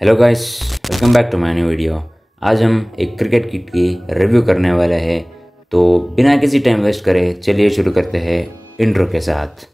Hello guys welcome back to my new video आज हम एक क्रिकेट किट की रिव्यू करने वाले हैं। तो बिना किसी टाइम वेस्ट करे, चलिए शुरू करते हैं इंट्रो के साथ।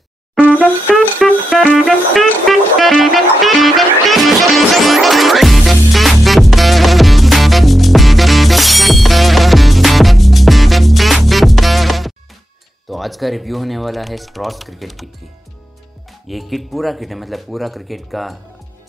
तो आज का रिव्यू होने वाला है स्ट्रॉस क्रिकेट किट की। ये किट पूरा किट है मतलब पूरा क्रिकेट का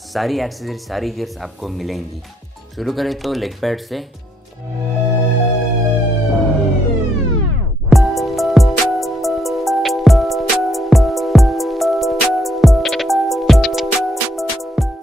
सारी एक्सेसरी सारी गियर्स आपको मिलेंगी। शुरू करें तो लेग पैड से।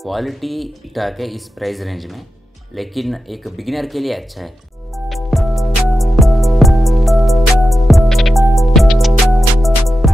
क्वालिटी ठीक है इस प्राइस रेंज में, लेकिन एक बिगिनर के लिए अच्छा है।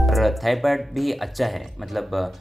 और थाईपैड भी अच्छा है मतलब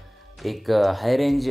एक हाई रेंज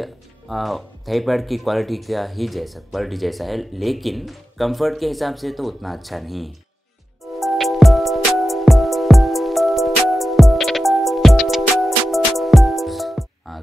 थाईपैड की क्वालिटी का ही जैसा क्वालिटी जैसा है, लेकिन कंफर्ट के हिसाब से तो उतना अच्छा नहीं है।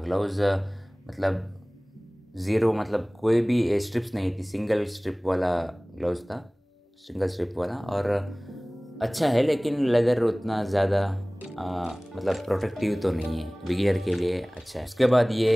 ग्लव्स मतलब ज़ीरो मतलब कोई भी स्ट्रिप्स नहीं थी सिंगल स्ट्रिप वाला ग्लव्स था सिंगल स्ट्रिप वाला, और अच्छा है, लेकिन लेदर उतना ज़्यादा मतलब प्रोटेक्टिव तो नहीं है बिगिनर के लिए अच्छा है। उसके बाद ये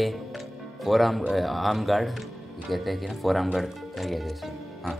फोर आर्म आर्म गार्ड ये कहते हैं कि ना फोर आर्म गार्ड क्या कहते हैं इसमें हाँ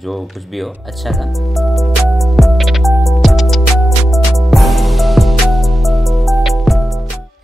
जो कुछ भी हो अच्छा था।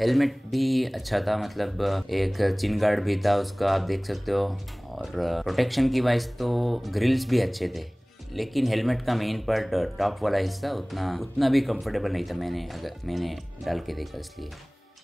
हेलमेट भी अच्छा था मतलब एक चिन गार्ड भी था उसका, आप देख सकते हो। और प्रोटेक्शन की वाइज तो ग्रिल्स भी अच्छे थे। लेकिन हेलमेट का मेन पार्ट टॉप वाला हिस्सा उतना उतना भी कंफर्टेबल नहीं था मैंने, अगर मैंने डाल के देखा इसलिए।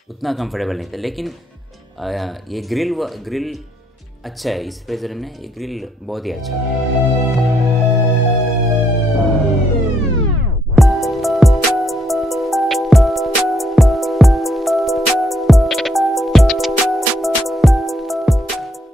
उतना कंफर्टेबल नहीं था। लेकिन ये ग्रिल ग्रिल अच्छा है, इस प्रेजर में ये ग्रिल बहुत ही अच्छा है।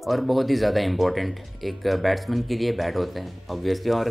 और बहुत ही ज़्यादा इम्पोर्टेंट एक बैट्समैन के लिए बैट होते हैं ऑब्वियसली और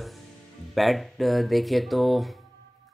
बैट देखे तो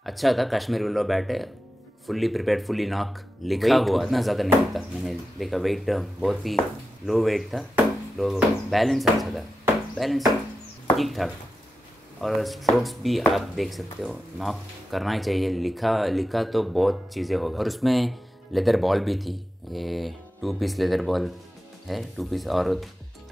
अच्छा था, कश्मीर विलो बैट है। फुल्ली प्रिपेयर्ड फुल्ली नॉक लिखा हुआ इतना ज़्यादा नहीं था। मैंने देखा वेट बहुत ही लो वेट था। लो बैलेंस अच्छा था। बैलेंस ठीक ठाक। और स्ट्रोक्स भी आप देख सकते हो। नॉक करना ही चाहिए। लिखा लिखा तो बहुत चीज़ें होगा। और उसमें लेदर बॉल भी थी। ये टू पीस लेदर बॉल है टू पीस और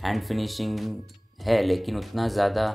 हैंड फिनिशिंग है लेकिन उतना ज़्यादा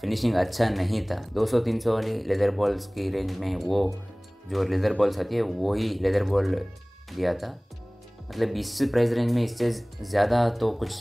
फिनिशिंग अच्छा नहीं था। 200-300 वाली लेदर बॉल्स की रेंज में वो जो लेदर बॉल्स आती है वो ही लेदर बॉल दिया था। मतलब इस प्राइस रेंज में इससे ज़्यादा तो कुछ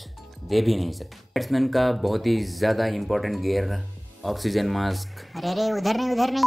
दे भी नहीं सकते। बैट्समैन का बहुत ही ज़्यादा इम्पोर्टेंट गियर ऑक्सीजन मास्क अरे अरे उधर नहीं उधर नहीं।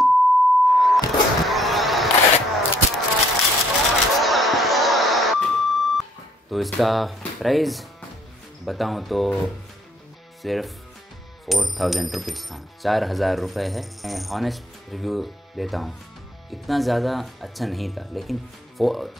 तो इसका प्राइस बताऊँ तो सिर्फ़ फोर थाउज़ेंड रुपीज़ था। चार हज़ार रुपये है। मैं हॉनेस्ट रिव्यू देता हूँ। इतना ज़्यादा अच्छा नहीं था, लेकिन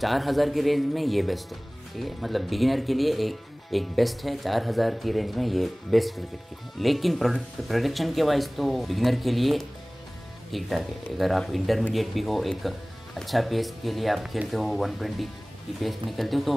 चार हज़ार की रेंज में ये बेस्ट है, ठीक है? मतलब बिगिनर के लिए एक एक बेस्ट है, चार हज़ार की रेंज में ये बेस्ट क्रिकेट किट है। लेकिन प्रोडक्ट प्रोडक्शन के वाइज तो बिगिनर के लिए ठीक ठाक है। अगर आप इंटरमीडिएट भी हो, एक अच्छा पेस के लिए आप खेलते हो 120 की पेस में खेलते हो तो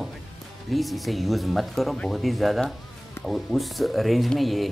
प्लीज़ इसे यूज़ मत करो, बहुत ही ज़्यादा और उस रेंज में ये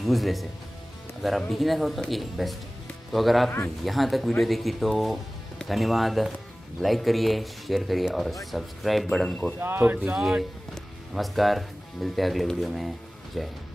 यूज़लेस है। अगर आप बिगिनर हो तो ये बेस्ट है। तो अगर आपने यहाँ तक वीडियो देखी तो धन्यवाद। लाइक करिए शेयर करिए और सब्सक्राइब बटन को ठोक दीजिए। नमस्कार, मिलते हैं अगले वीडियो में। जय हिंद।